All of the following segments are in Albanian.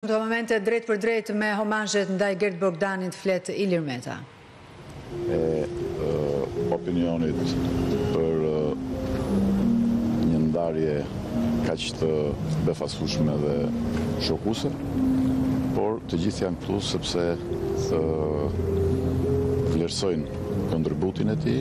Këto momente drejtpërdrejt me homazhet ndaj Gert Bogdanit flet Ilir Meta. E opinionit për një ndarje kaq të befasueshme dhe shokuese, por të gjithë janë këtu sepse vlerësojnë kontributin e tij,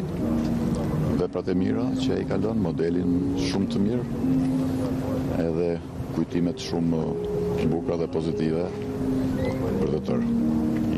veprat e mira që ai ka lënë, modelin shumë të mirë edhe Kujtimet shumë të bukura dhe pozitive për të tërë.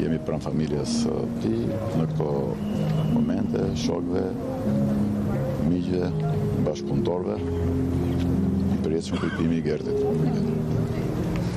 Jemi pranë familjes së tij në këto momente, shokëve, miqve, bashkëpunëtorëve. I përjetshëm kujtimi i Gertit.